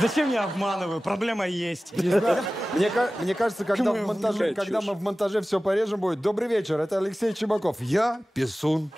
Зачем я обманываю? Проблема есть. Не знаю. Мне, мне кажется, когда, в монтаже, когда мы в монтаже все порежем, будет «Добрый вечер, это Алексей Чумаков». Я Писун.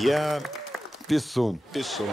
Я Писун. писун.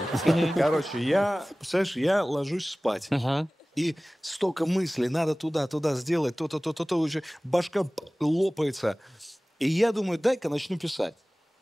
Короче, я, представляешь, я ложусь спать. И столько мыслей, надо туда, туда сделать, то-то, то-то, то, уже башка лопается. И я думаю, дай-ка начну писать.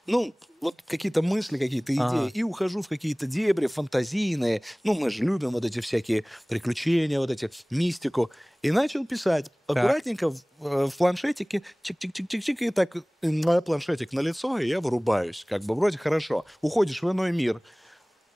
Ну, вот какие-то мысли, какие-то идеи. И ухожу в какие-то дебри фантазийные. Ну, мы же любим вот эти всякие приключения, вот эти мистику. И начал писать. Аккуратненько в, э, в планшетике. Чик-чик-чик-чик-чик. И так э, на планшетик на лицо, и я вырубаюсь. Как бы вроде хорошо. Уходишь в иной мир.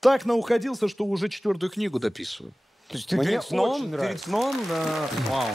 Так науходился, что уже четвертую книгу дописываю. То есть ты Мне перед сном, очень перед сном, да. Вау.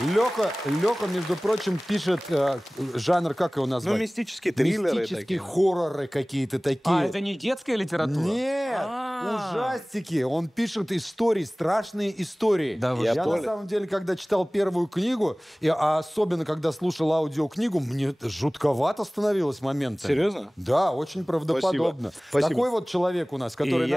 Лёка, Лёка, между прочим, пишет э, жанр, как его назвать? Ну, мистические триллеры Мистические такие. хорроры какие-то такие. А, это не детская литература? Нет, А. ужастики. Он пишет истории, страшные истории. Да вы Я что на самом деле, когда читал первую книгу, и, а особенно когда слушал аудиокнигу, мне жутковато становилось моментами. Серьезно? Да, очень правдоподобно. Спасибо. Такой вот человек у нас, который И на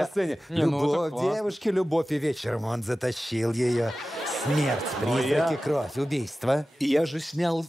я- сцене. Не, ну любовь, классно. девушки, любовь, и вечером он затащил ее. Смерть, призраки, я- кровь, убийство. Я же снял,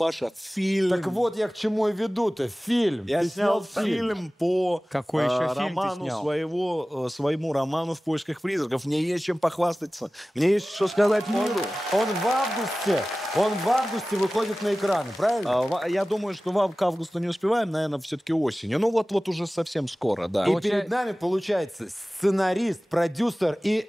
Паша, фильм. Так вот я к чему и веду-то. Фильм. Я Ты снял фильм по Какой еще а, фильм роману снял? своего, э, своему роману «В поисках призраков». Мне есть чем похвастаться. Мне есть что сказать миру. Он в августе, он в августе выходит на экраны, правильно? А, Я думаю, что в к августу не успеваем, наверное, все-таки осенью. Ну вот, вот уже совсем скоро, да. И Получай- перед нами, получается, сценарист, продюсер и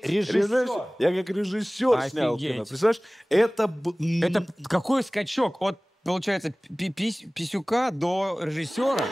режиссер. Режиссер. Я как режиссер снял Офигеть. кино. Представляешь, это... Это какой скачок от, получается, писюка до режиссера?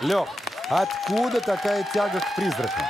Лех, откуда такая тяга к призракам?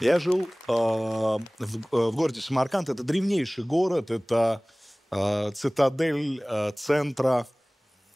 Я жил э, в, в городе Самарканд. Это древнейший город. Это э, цитадель э, центра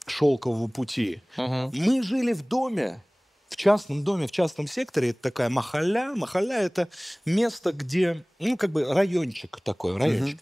шелкового пути. Мы жили в доме, в частном доме, в частном секторе. Это такая махаля. Махаля — это место, где, ну, как бы райончик такой, райончик.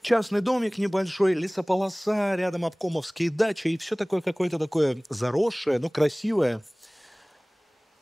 Частный домик небольшой, лесополоса, рядом обкомовские дачи, и все такое какое-то такое заросшее, но красивое.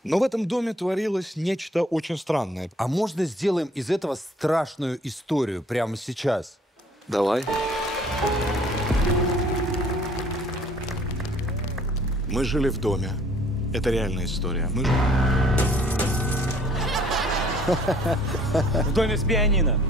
Но в этом доме творилось нечто очень странное. А можно сделаем из этого страшную историю прямо сейчас? Давай. Мы жили в доме. Это реальная история. Мы... В доме с пианино.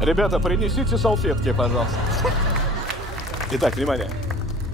Ребята, принесите салфетки, пожалуйста. Итак, внимание.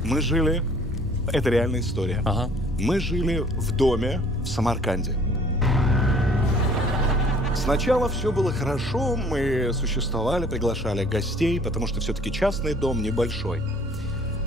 Мы жили... Это реальная история. Ага. Мы жили в доме в Самарканде. Сначала все было хорошо, мы существовали, приглашали гостей, потому что все-таки частный дом небольшой.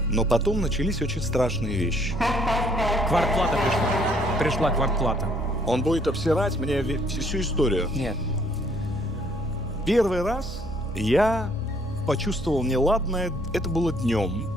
Но потом начались очень страшные вещи. Квартплата пришла. Пришла квартплата. Он будет обсирать мне всю историю. Нет. Первый раз я почувствовал неладное. Это было днем.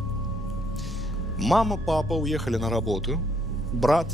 Мама, папа уехали на работу. Брат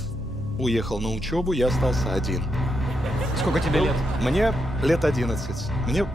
уехал на учебу, я остался один. Сколько тебе лет? Мне лет 11. Мне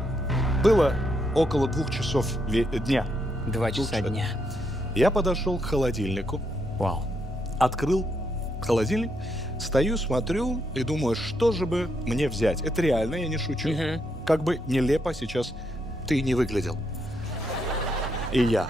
было около двух часов дня. Два часа часа. дня. Я подошел к холодильнику, Вау. открыл холодильник, стою, смотрю и думаю, что же бы мне взять. Это реально, я не шучу. Как бы нелепо сейчас ты не выглядел. И я.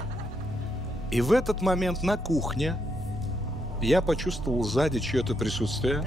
И в этот момент на кухне я почувствовал сзади чье-то присутствие.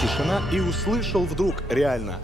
Тишина и услышал вдруг реально.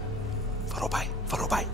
Вырубай, вырубай,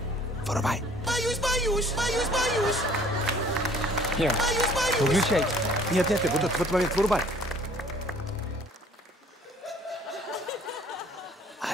вырубай. Боюсь, боюсь, боюсь, боюсь. Нет, Боюсь, боюсь. выключайте. Нет, нет, нет, вот этот вот момент вырубай.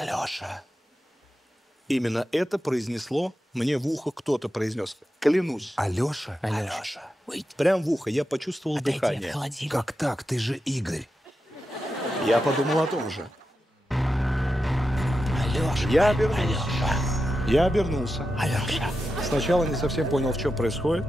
Алеша. Именно это произнесло мне в ухо кто-то произнес. Клянусь. Алеша? Алеша. Прям в ухо. Я почувствовал дыхание. Как так? Ты же Игорь. Я подумал о том же. Я обернулся. Я обернулся. Сначала не совсем понял, в чем происходит.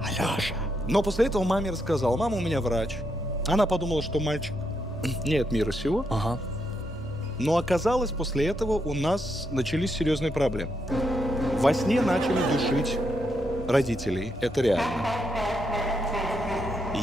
Но после этого маме рассказал. Мама у меня врач. Она подумала, что мальчик не от мира сего. Ага. Но оказалось, после этого у нас начались серьезные проблемы. Во сне начали душить родителей. Это реально.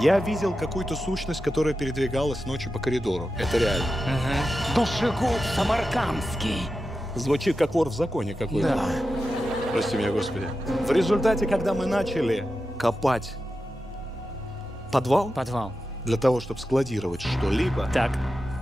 Я видел какую-то сущность, которая передвигалась ночью по коридору. Это реально. Душегуб Самаркандский. Звучит как вор в законе какой-то. Прости меня, Господи. В результате, когда мы начали копать подвал Подвал. для того, чтобы складировать что-либо, Так.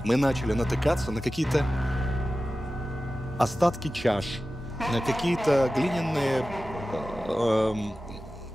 Мы начали натыкаться на какие-то остатки чаш, на какие-то глиняные, э, эм,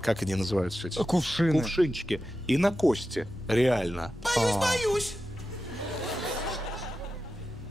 как они называются? Эти? Кувшины. Кувшинчики. И на кости. Реально. Боюсь, боюсь.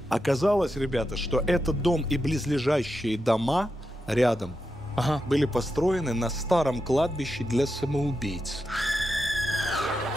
Оказалось, ребята, что этот дом и близлежащие дома рядом Ага. были построены на старом кладбище для самоубийц.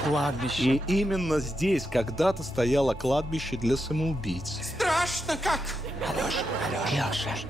Кладбище. И именно здесь когда-то стояло кладбище для самоубийц. Страшно как.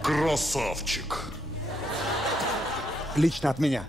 Красавчик. Лично от меня.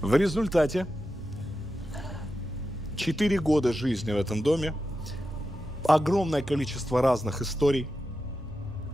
В результате четыре года жизни в этом доме, огромное количество разных историй,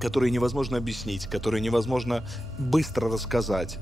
которые невозможно объяснить, которые невозможно быстро рассказать.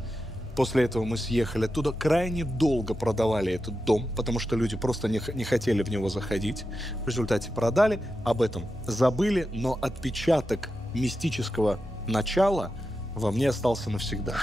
После этого мы съехали оттуда, крайне долго продавали этот дом, потому что люди просто не, не хотели в него заходить. В результате продали, об этом забыли, но отпечаток мистического начала во мне остался навсегда.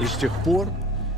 И с тех пор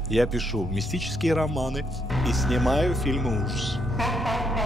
я пишу мистические романы и снимаю фильмы ужас.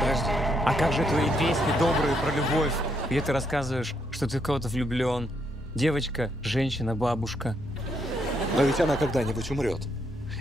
Подожди. А как же твои песни добрые про любовь, где ты рассказываешь, что ты кого-то влюблен? Девочка, женщина, бабушка. Но ведь она когда-нибудь умрет.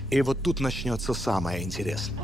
И вот тут начнется самое интересное.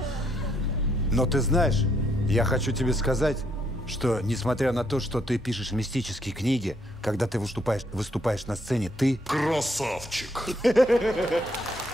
Но ты знаешь, я хочу тебе сказать, что несмотря на то, что ты пишешь мистические книги, когда ты выступаешь, выступаешь на сцене, ты Красавчик.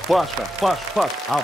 Паша, Паш, Паш, а,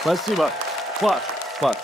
спасибо, Паш, Паш.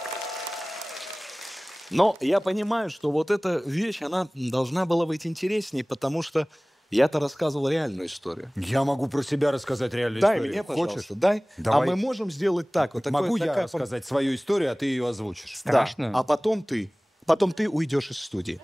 Но я понимаю, что вот эта вещь, она должна была быть интересней, потому что я-то рассказывал реальную историю. Я могу про себя рассказать реальную Дай историю. мне, пожалуйста, Хочешь? дай. Давай. А мы можем сделать так. Вот такое- Могу я такая рассказать свою историю, а ты ее озвучишь? Да, Страшно? а потом ты. Потом ты уйдешь из студии.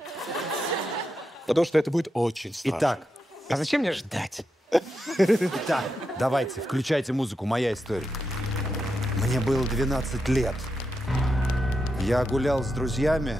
Потому что это будет очень страшно. Итак, А зачем мне ждать? итак, давайте, включайте музыку, моя история. Мне было 12 лет. Я гулял с друзьями,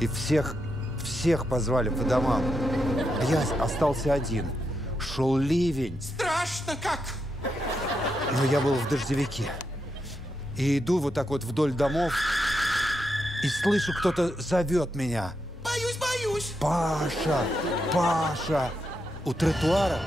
и всех, всех позвали по домам. А я остался один. Шел ливень, Страшно как. но я был в дождевике. И иду вот так вот вдоль домов, и слышу, кто-то зовет меня. Боюсь, боюсь. Паша, Паша. У тротуара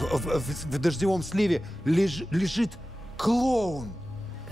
в, в- в- в дождевом сливе леж- лежит клоун.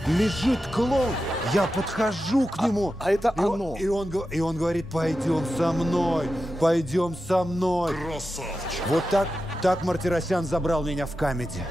Лежит клоун. Я подхожу к нему. а это и он- оно. И он, и он говорит, пойдем со мной, пойдем со мной. Красавчик. Вот так, так Мартиросян забрал меня в камеди.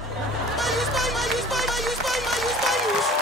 Боюсь, боюсь, боюсь, боюсь, боюсь, боюсь.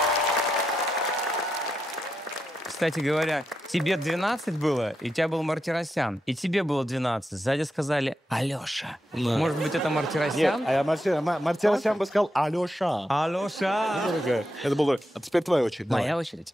Кстати говоря, тебе 12 было, и у тебя был Мартиросян. И тебе было 12. Сзади сказали Алеша. Да. Может быть, это Нет, Мартиросян? а я Марти- Ма- Мартиросян бы сказал Алеша. Алеша! Дорогая, Это было... А теперь твоя очередь. давай. Моя очередь?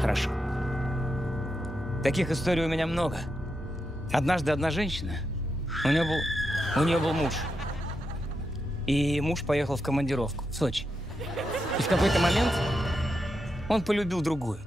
Хорошо. Таких историй у меня много. Однажды одна женщина, у нее был, у нее был муж. И муж поехал в командировку в Сочи. И в какой-то момент он полюбил другую.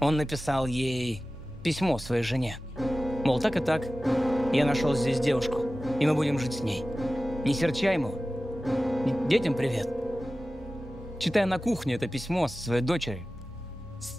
Он написал ей письмо своей жене. Мол, так и так, я нашел здесь девушку, и мы будем жить с ней. Не серчай ему. Детям привет. Читая на кухне это письмо со своей дочерью,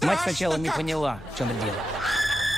Мать сначала не поняла, в чем дело.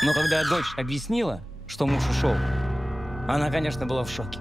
Но когда дочь объяснила, что муж ушел. Она, конечно, была в шоке.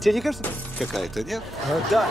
Тебе не кажется какая-то, нет? Да.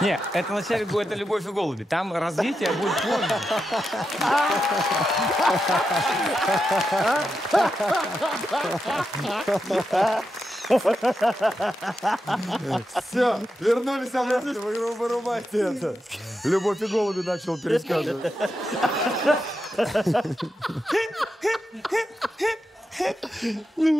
Не, это вначале будет это «Любовь и голуби». Там развитие будет позже. Все, вернулись обратно в игру «Вырубайте это». Любовь и голуби начал пересказывать.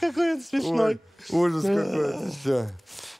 Какой это смешной. Ой, ужас какой-то. Все.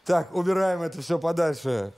Так, убираем это все подальше.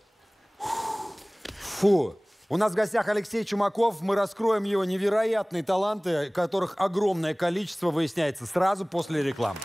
Фу. У нас в гостях Алексей Чумаков. Мы раскроем его невероятные таланты, которых огромное количество выясняется сразу после рекламы.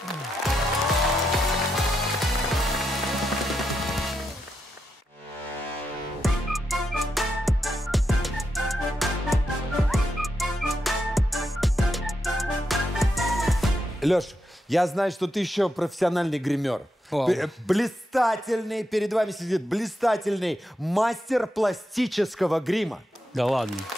Леш, я знаю, что ты еще профессиональный гример. Вау. Блистательный, перед вами сидит блистательный мастер пластического грима. Да ладно.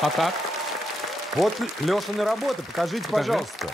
А как? Вот Лешины работы, покажите, пожалуйста.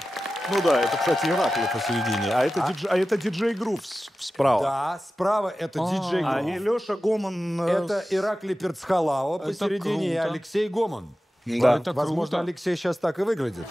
Ну да, это, кстати, Иракли посередине. А это, дидж- а это диджей Грув справа. Да, справа это диджей А Грув. и Леша Гомон... э, Это Иракли Перцхалава посередине и. Алексей Гомон. Да. Это Возможно, круто. Алексей сейчас так и выглядит.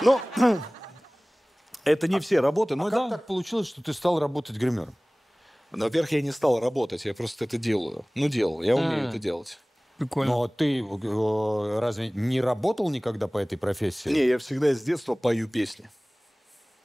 Ну, это не все работы, но А как да. так получилось, что ты стал работать гримером? Но, Во-первых, я не стал работать, я просто это делаю. Ну, делал, я умею А. это делать. Прикольно. Но ты э, разве не работал никогда по этой профессии? Не, я всегда с детства пою песни.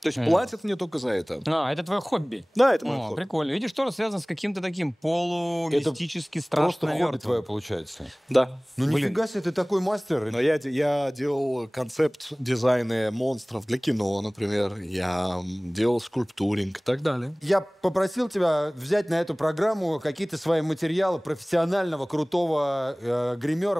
То есть платят мне только за это. А, это твое хобби. Да, это мое О, хобби. прикольно. Видишь, тоже связано с каким-то таким полумистически Просто страшным хобби твое получается. Да. Ну Блин. нифига себе, ты такой мастер. Но я, я делал концепт дизайна монстров для кино, например. Я делал скульптуринг и так далее. Я попросил тебя взять на эту программу какие-то свои материалы профессионального крутого э, гримера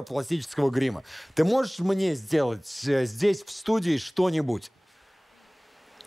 пластического грима. Ты можешь мне сделать э, здесь в студии что-нибудь?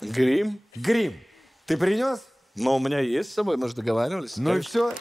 Грим. Грим. Ты принес? Но у меня есть с собой, мы же договаривались. Ну и все.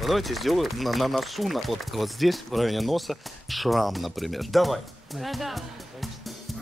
Ну, Давайте сделаю на, на носу, на, вот, вот здесь, в районе носа, шрам, например. Давай.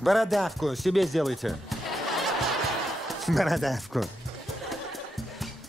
Бородавку себе сделайте. Бородавку.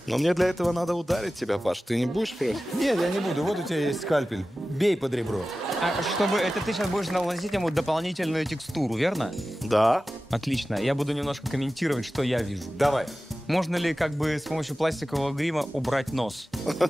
Но мне для этого надо ударить тебя, Паш. Ты не будешь против? Нет, я не буду. Вот у тебя есть скальпель. Бей под ребро. А чтобы это ты сейчас будешь наносить ему дополнительную текстуру, верно? Да. Отлично. Я буду немножко комментировать, что я вижу. Давай. Можно ли как бы с помощью пластикового грима убрать нос?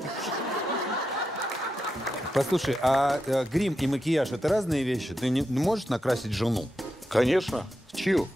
Послушай, а э, грим и макияж это разные вещи? Ты не, можешь накрасить жену? Конечно. Чью?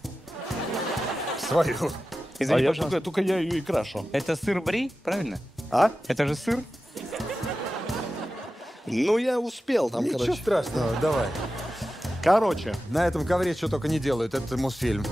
Свою. Извини, а я пожалуйста. только, только я ее и крашу. Это сыр бри, правильно? А? Это же сыр? Ну, я успел там, Ничего короче. страшного, давай. Короче, На этом ковре что только не делают. Это Мосфильм.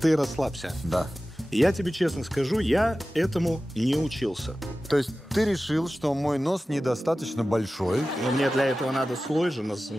ты расслабься. Да. Я тебе честно скажу, я этому не учился. То есть ты решил, что мой нос недостаточно большой. Но мне для этого надо слой же нас...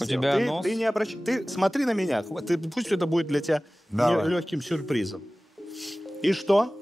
У тебя ты, нос? Ты не обращай... Ты смотри на меня. Ты, пусть это будет для тебя Давай. легким сюрпризом. И что?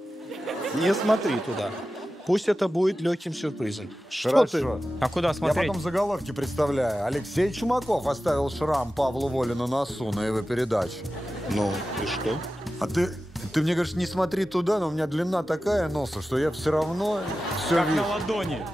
Не смотри туда. Пусть это будет легким сюрпризом. Что ты? Хорошо. А куда Я смотреть? потом заголовки представляю. Алексей Чумаков оставил шрам Павлу Воле на носу на его передаче. Ну, и что? А ты, ты мне говоришь, не смотри туда, но у меня длина такая носа, что я все равно все Как на вижу. ладони.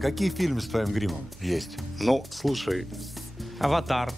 Какие фильмы с твоим гримом есть? Ну, слушай, Аватар.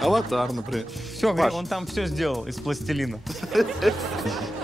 аватар, например. Все, Паш. он там все сделал из пластилина.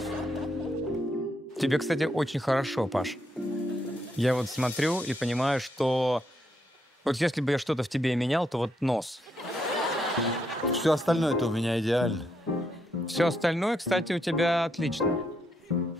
Тебе, кстати, очень хорошо, Паш. Я вот смотрю и понимаю, что вот если бы я что-то в тебе и менял, то вот нос. Все остальное это у меня идеально. Все остальное, кстати, у тебя отлично.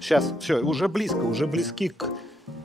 Сейчас, все, уже близко, уже близки к,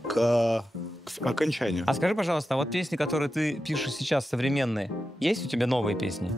к, к окончанию. А скажи, пожалуйста, а вот песни, которые ты пишешь сейчас, современные, есть у тебя новые песни?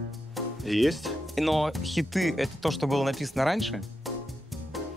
Есть? Но хиты — это то, что было написано раньше?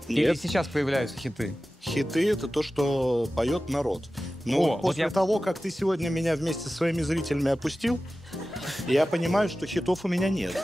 Или Нет. сейчас появляются хиты? Хиты — это то, что поет народ. Ну, О, вот после я- того, как ты сегодня меня вместе со своими зрителями опустил, я понимаю, что хитов у меня нет.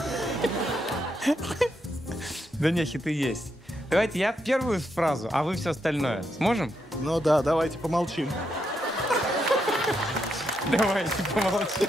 Да не, хиты есть. Давайте я первую фразу, а вы все остальное. Сможем? Ну да, давайте помолчим. Давайте помолчи.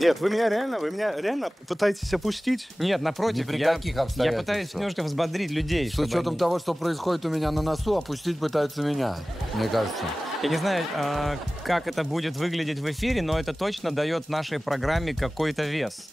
Нет, вы меня реально, вы меня реально пытаетесь опустить? Нет, напротив, Ни при я, каких я обстоятельствах. пытаюсь немножко взбодрить людей. С учетом они- того, что происходит у меня на носу, опустить пытаются меня, мне кажется. Я не знаю, а, как это будет выглядеть в эфире, но это точно дает нашей программе какой-то вес.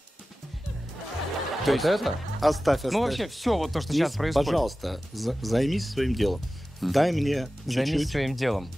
То есть это? Оставь, оставь. Ну, вообще, все вот то, что сейчас Мисс, происходит. Пожалуйста, за- займись своим делом. Дай мне Займись чуть-чуть. своим делом.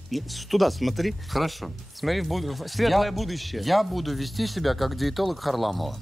Туда смотри. Хорошо. Смотри буду- светлое Я- будущее. Я буду вести себя как диетолог Харламова.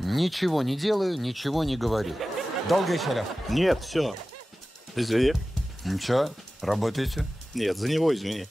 Ничего не делаю, ничего не говорю. Долго еще, Лев? Нет, все. Извини. Ничего, работайте. Нет, за него извини.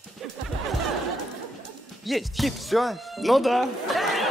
Есть хит. Все? Ну да.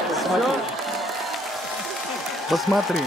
Посмотри. Посмотри.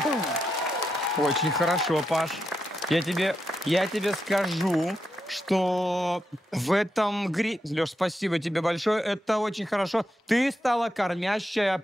Очень хорошо, Паш. Я тебе, я тебе скажу, что в этом гри... Леш, спасибо тебе большое. Это очень хорошо. Ты стала кормящая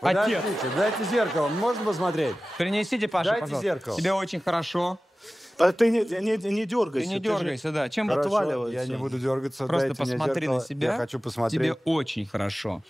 отец. Подождите, дайте зеркало. Можно посмотреть? Принесите, Паша, Дайте пожалуйста. зеркало. Тебе очень хорошо. А ты не, не, не дергайся. Ты не же- дергайся, да. Чем Хорошо, я не буду дергаться. Просто дайте посмотри на себя. Я хочу посмотреть. Тебе очень хорошо.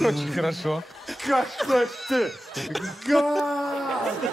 Очень хорошо. Как ты?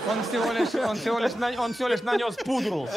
Он всего лишь, он всего лишь, на- он всего лишь нанес пудру.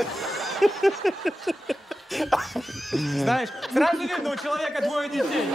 Знаешь, сразу видно, у человека двое детей.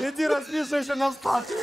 Иди расписывайся на вставке.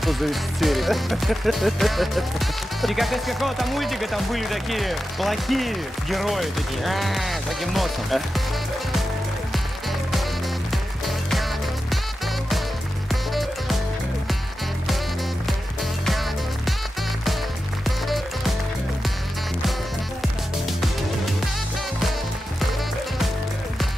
Что за истерика? И как из какого-то мультика там были такие плохие герои, такие, «А, таким носом.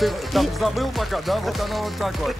Ты там забыл пока, да? Вот оно вот так вот.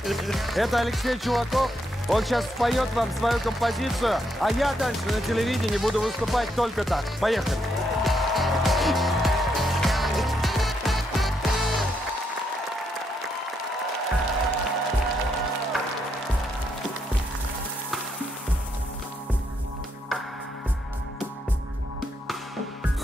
Это Алексей Чулаков. Он сейчас споет вам свою композицию, а я дальше на телевидении буду выступать только так. Поехали.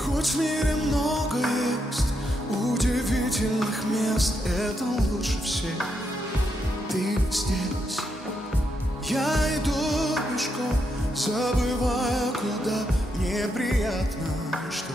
Хоть в много есть удивительных мест, это лучше всех. Ты здесь. Я иду пешком, забывая, куда. Мне приятно, что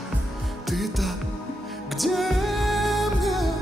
ты там, где мне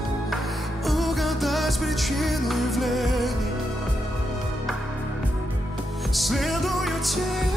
угадать причину явлений. Следую тенью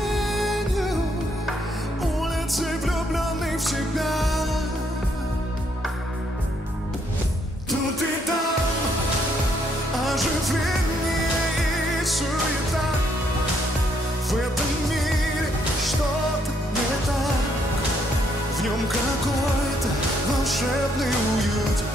волшебный уют.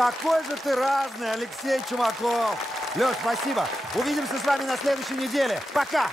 Какой же ты разный, Алексей Чумаков. Леш, спасибо. Увидимся с вами на следующей неделе. Пока.